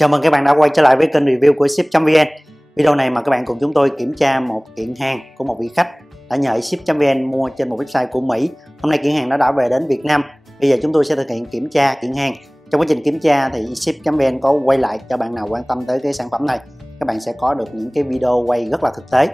Chào mừng các bạn đã quay trở lại với kênh review của ship.vn Video này mà các bạn cùng chúng tôi kiểm tra một kiện hàng của một vị khách đã nhờ ship.vn mua trên một website của Mỹ. Hôm nay kiện hàng nó đã về đến Việt Nam. Bây giờ chúng tôi sẽ thực hiện kiểm tra kiện hàng. Trong quá trình kiểm tra thì ship.vn có quay lại cho bạn nào quan tâm tới cái sản phẩm này, Các bạn sẽ có được những cái video quay rất là thực tế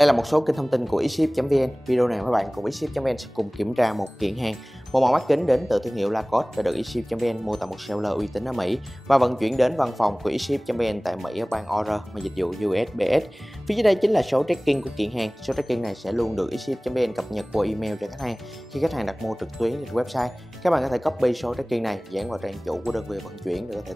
đây là một số kênh thông tin của eShip.vn. Video này các bạn cùng eShip.vn sẽ cùng kiểm tra một kiện hàng. Một mẫu mắt kính đến từ thương hiệu Lacoste đã được eShip.vn mua tại một seller uy tín ở Mỹ và vận chuyển đến văn phòng của eShip.vn tại Mỹ ở bang Oregon mà dịch vụ USPS. Phía dưới đây chính là số tracking của kiện hàng. Số tracking này sẽ luôn được eShip.vn cập nhật qua email cho khách hàng. Khi khách hàng đặt mua trực tuyến trên website, các bạn có thể copy số tracking này dán vào trang chủ của đơn vị vận chuyển để có thể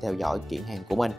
theo dõi kiện hàng của mình.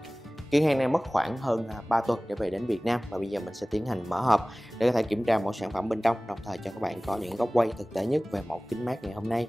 Kiến hàng này mất khoảng hơn à, 3 tuần để về đến Việt Nam và bây giờ mình sẽ tiến hành mở hộp để có thể kiểm tra mẫu sản phẩm bên trong đồng thời cho các bạn có những góc quay thực tế nhất về mẫu kính mát ngày hôm nay.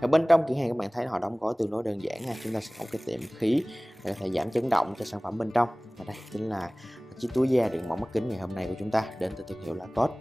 Ở bên trong kiện hàng các bạn thấy họ đóng gói tương đối đơn giản ha, chúng ta sẽ có cái tiệm khí để có thể giảm chấn động cho sản phẩm bên trong. Và đây chính là chiếc túi da đựng mẫu mắt kính ngày hôm nay của chúng ta đến từ thương hiệu Lacoste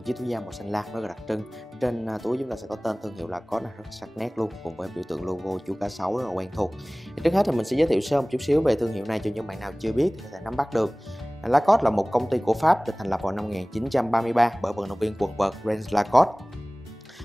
một chiếc túi da màu xanh lam rất là đặc trưng trên à, túi chúng ta sẽ có tên thương hiệu là có rất sắc nét luôn cùng với biểu tượng logo chú cá sấu rất là quen thuộc thì trước hết thì mình sẽ giới thiệu sơ một chút xíu về thương hiệu này cho những bạn nào chưa biết thì có thể nắm bắt được Lacoste là một công ty của Pháp được thành lập vào năm 1933 bởi vận động viên quần vợt Rens Lacoste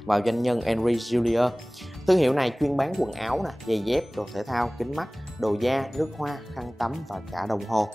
và doanh nhân Henry Julier. Thương hiệu này chuyên bán quần áo, nè, giày dép, đồ thể thao, kính mắt, đồ da, nước hoa, khăn tắm và cả đồng hồ.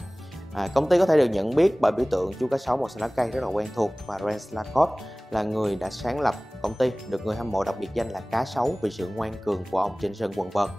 À, công ty có thể được nhận biết bởi biểu tượng chú cá sấu màu xanh lá cây rất là quen thuộc và Rens Lacoste là người đã sáng lập công ty được người hâm mộ đặc biệt danh là cá sấu vì sự ngoan cường của ông trên sân quần vợt.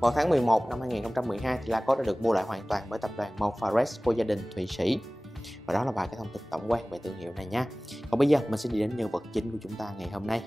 Vào tháng 11 năm 2012 thì Lacoste đã được mua lại hoàn toàn bởi tập đoàn Mau của gia đình Thụy Sĩ. Và đó là vài cái thông tin tổng quan về thương hiệu này nha. Còn bây giờ mình sẽ đi đến nhân vật chính của chúng ta ngày hôm nay.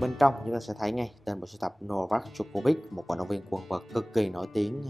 Bên trong chúng ta sẽ thấy ngay tên bộ sưu tập Novak Djokovic, một vận động viên quần vợt cực kỳ nổi tiếng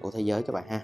của thế giới các bạn ha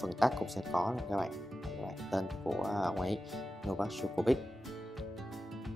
phần tắt cũng sẽ có là các bạn các bạn tên của ông ấy Novak Djokovic.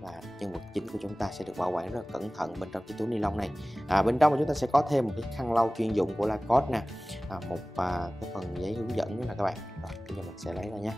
Và nhân vật chính của chúng ta sẽ được bảo quản rất là cẩn thận bên trong chiếc túi ni lông này. À, bên trong chúng ta sẽ có thêm một cái khăn lau chuyên dụng của Lacoste nè. À, một à, cái phần giấy hướng dẫn nữa là các bạn. Rồi bây giờ mình sẽ lấy ra nha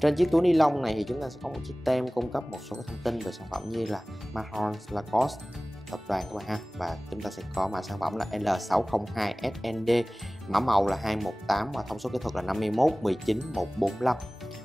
trên chiếc túi ni lông này thì chúng ta sẽ có một chiếc tem cung cấp một số cái thông tin về sản phẩm như là Mahon Lacoste tập đoàn các bạn ha. Và chúng ta sẽ có mã sản phẩm là L602SND mã màu là 218 và thông số kỹ thuật là 51 19 145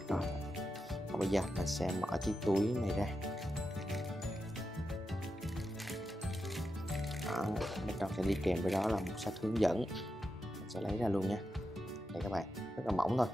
rồi. Và bây giờ mình sẽ mở chiếc túi này ra. Đó, bên trong sẽ đi kèm với đó là một sách hướng dẫn. Mình sẽ lấy ra luôn nha. Đây các bạn rất là mỏng thôi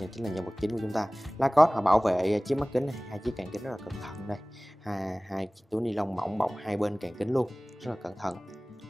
này chính là nhân vật chính của chúng ta. Lacoste họ bảo vệ à, chiếc mắt kính này hai chiếc càng kính rất là cẩn thận đây. Hai, hai chiếc túi ni lông mỏng bọc hai bên càng kính luôn rất là cẩn thận.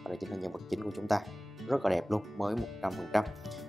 Và đây chính là nhân vật chính của chúng ta rất là đẹp luôn mới 100 phần trăm.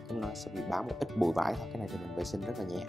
Chúng nó sẽ bị bám một ít bụi vải thôi cái này thì mình vệ sinh rất là nhẹ.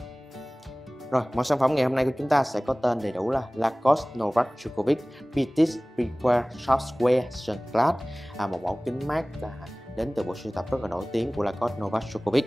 Rồi, một sản phẩm ngày hôm nay của chúng ta sẽ có tên đầy đủ là Lacoste Novak Djokovic Petit Require Software Sunglass à, một mẫu kính mát à, đến từ bộ sưu tập rất là nổi tiếng của Lacoste Novak Djokovic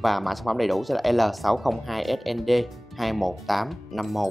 và mã sản phẩm đầy đủ sẽ là L602SND21851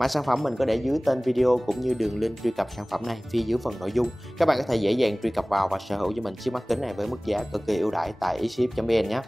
Mã sản phẩm mình có để dưới tên video cũng như đường link truy cập sản phẩm này, phía dưới phần nội dung. Các bạn có thể dễ dàng truy cập vào và sở hữu cho mình chiếc mắt kính này với mức giá cực kỳ ưu đãi tại eShip.vn nhé.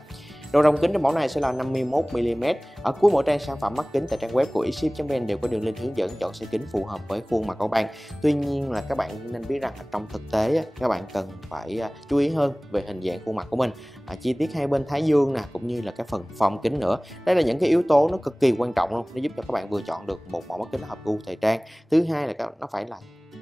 Độ rộng kính trong mẫu này sẽ là 51mm. Ở cuối mỗi trang sản phẩm mắt kính tại trang web của eShip.vn đều có đường link hướng dẫn chọn size kính phù hợp với khuôn mặt của bạn. Tuy nhiên là các bạn nên biết rằng trong thực tế các bạn cần phải à, chú ý hơn về hình dạng khuôn mặt của mình. À, chi tiết hai bên thái dương nè cũng như là cái phần phòng kính nữa. Đây là những cái yếu tố nó cực kỳ quan trọng luôn. Nó giúp cho các bạn vừa chọn được một mẫu mắt kính hợp gu thời trang. Thứ hai là nó phải là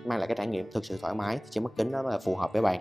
mang lại cái trải nghiệm thực sự thoải mái, thì chiếc mắt kính đó là phù hợp với bạn.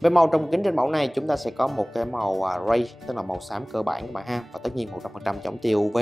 Về màu trong kính trên mẫu này, chúng ta sẽ có một cái màu à, ray, tức là màu xám cơ bản các bạn ha và tất nhiên 100% chống tia UV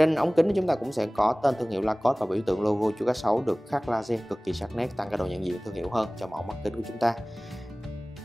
trên ống kính chúng ta cũng sẽ có tên thương hiệu Lacoste và biểu tượng logo chú cá sấu được khắc laser cực kỳ sắc nét, tăng cái độ nhận diện thương hiệu hơn cho mẫu mắt kính của chúng ta.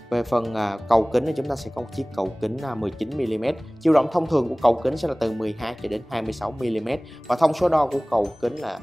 Về phần à, cầu kính thì chúng ta sẽ có một chiếc cầu kính à, 19mm. Chiều rộng thông thường của cầu kính sẽ là từ 12 cho đến 26mm và thông số đo của cầu kính là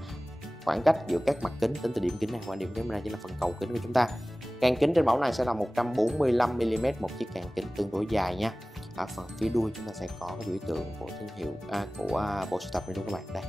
khoảng cách giữa các mặt kính tính từ điểm kính này qua điểm kính này chính là phần cầu kính của chúng ta. Càng kính trên mẫu này sẽ là 145 mm một chiếc càng kính tương đối dài nha. Ở phần phía đuôi chúng ta sẽ có cái biểu tượng của thương hiệu à, của à, bộ sưu tập này luôn các bạn. Đây.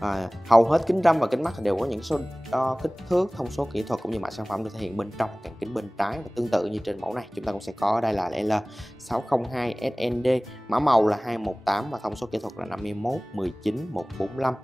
À, hầu hết kính râm và kính mắt đều có những số đo kích thước thông số kỹ thuật cũng như mã sản phẩm được thể hiện bên trong càng kính bên trái và tương tự như trên mẫu này. Chúng ta cũng sẽ có đây là L602 SND mã màu là 218 và thông số kỹ thuật là 51 19 145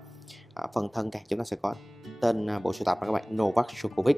ở phần thân càng chúng ta sẽ có tên à, bộ sưu tập các bạn, Novak Djokovic.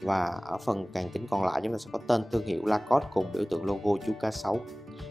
Và ở phần càng kính còn lại chúng ta sẽ có tên thương hiệu Lacoste cùng biểu tượng logo chú cá sấu,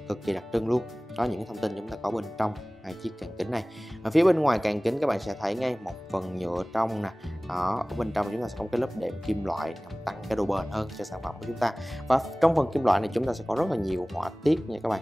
cực kỳ đặc trưng luôn. Đó những thông tin chúng ta có bên trong hai chiếc càng kính này. Ở phía bên ngoài càng kính các bạn sẽ thấy ngay một phần nhựa trong nè. Đó, ở bên trong chúng ta sẽ có cái lớp đệm kim loại tăng cái độ bền hơn cho sản phẩm của chúng ta. Và trong phần kim loại này chúng ta sẽ có rất là nhiều họa tiết nha các bạn.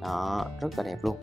Đó, rất là đẹp luôn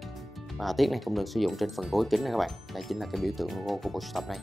và tiết này cũng được sử dụng trên phần gối kính này các bạn. Đây chính là cái biểu tượng logo của bộ sưu tập này.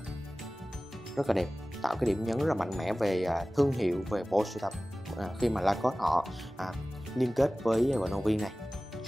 Rất là đẹp tạo cái điểm nhấn rất là mạnh mẽ về à, thương hiệu về bộ sưu tập à, khi mà Lacoste họ à, liên kết với vận động viên này.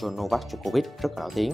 John Novak Djokovic rất là nổi tiếng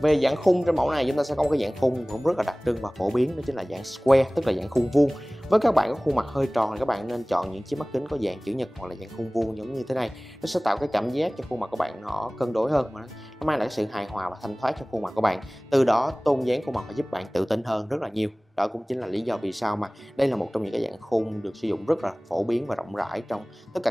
về dạng khung trên mẫu này, chúng ta sẽ có một cái dạng khung cũng rất là đặc trưng và phổ biến, đó chính là dạng square, tức là dạng khung vuông. Với các bạn có khuôn mặt hơi tròn thì các bạn nên chọn những chiếc mắt kính có dạng chữ nhật hoặc là dạng khung vuông giống như thế này. Nó sẽ tạo cái cảm giác cho khuôn mặt của bạn nó cân đối hơn nó mang lại sự hài hòa và thanh thoát cho khuôn mặt của bạn. Từ đó, tôn dáng khuôn mặt và giúp bạn tự tin hơn rất là nhiều. Đó cũng chính là lý do vì sao mà đây là một trong những cái dạng khung được sử dụng rất là phổ biến và rộng rãi trong tất cả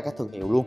các thương hiệu luôn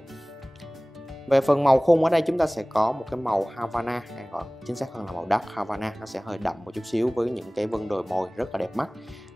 về phần màu khung ở đây chúng ta sẽ có một cái màu Havana hay gọi chính xác hơn là màu dark Havana. Nó sẽ hơi đậm một chút xíu với những cái vân đồi mồi rất là đẹp mắt.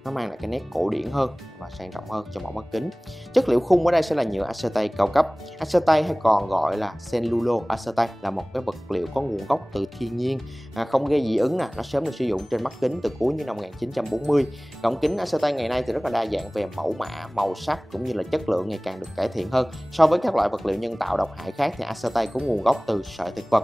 Nó mang lại cái nét cổ điển hơn và sang trọng hơn cho mẫu mắt kính. Chất liệu khung ở đây sẽ là nhựa acetate cao cấp. Acetate hay còn gọi là cellulo acetate là một cái vật liệu có nguồn gốc từ thiên nhiên. À, không gây dị ứng nè nó sớm được sử dụng trên mắt kính từ cuối những năm 1940 gọng kính acetate ngày nay thì rất là đa dạng về mẫu mã màu sắc cũng như là chất lượng ngày càng được cải thiện hơn so với các loại vật liệu nhân tạo độc hại khác thì acetate có nguồn gốc từ sợi thực vật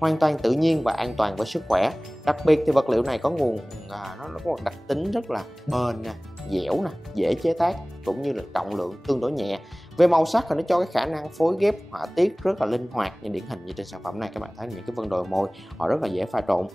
hoàn toàn tự nhiên và an toàn với sức khỏe. Đặc biệt thì vật liệu này có nguồn à, nó có một đặc tính rất là bền nè dẻo nè dễ chế tác cũng như là trọng lượng tương đối nhẹ. Về màu sắc thì nó cho cái khả năng phối ghép họa tiết rất là linh hoạt như điển hình như trên sản phẩm này. Các bạn thấy những cái vân đồi môi họ rất là dễ pha trộn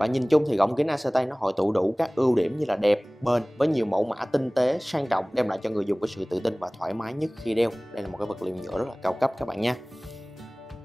và nhìn chung thì gọng kính acetate nó hội tụ đủ các ưu điểm như là đẹp, bền với nhiều mẫu mã tinh tế, sang trọng đem lại cho người dùng cái sự tự tin và thoải mái nhất khi đeo. Đây là một cái vật liệu nhựa rất là cao cấp các bạn nha.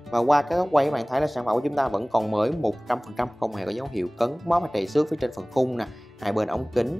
Và qua các góc quay các bạn thấy là sản phẩm của chúng ta vẫn còn mới 100% không hề có dấu hiệu cấn. Móp hay trầy xước phía trên phần khung nè hai bên ống kính.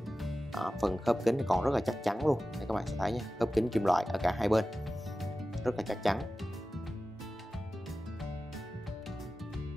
À, phần khớp kính còn rất là chắc chắn luôn. Đây các bạn sẽ thấy nha khớp kính kim loại ở cả hai bên. Rất là chắc chắn.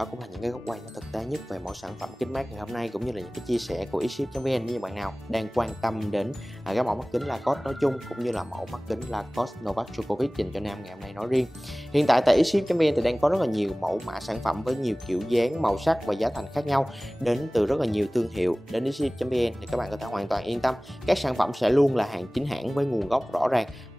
Đó cũng là những cái góc quay nó thực tế nhất về mỗi sản phẩm kính mát ngày hôm nay cũng như là những cái chia sẻ của eShip.vn như bạn nào đang quan tâm đến à, các mẫu mắt kính Lacoste nói chung cũng như là mẫu mắt kính Lacoste Novak Djokovic dành cho nam ngày hôm nay nói riêng hiện tại tại eShip.vn thì đang có rất là nhiều mẫu mã sản phẩm với nhiều kiểu dáng màu sắc và giá thành khác nhau đến từ rất là nhiều thương hiệu. Đến eShip.vn thì các bạn có thể hoàn toàn yên tâm các sản phẩm sẽ luôn là hàng chính hãng với nguồn gốc rõ ràng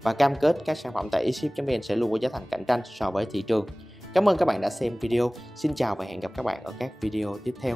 và cam kết các sản phẩm tại eShip.vn sẽ luôn có giá thành cạnh tranh so với thị trường. Cảm ơn các bạn đã xem video. Xin chào và hẹn gặp các bạn ở các video tiếp theo.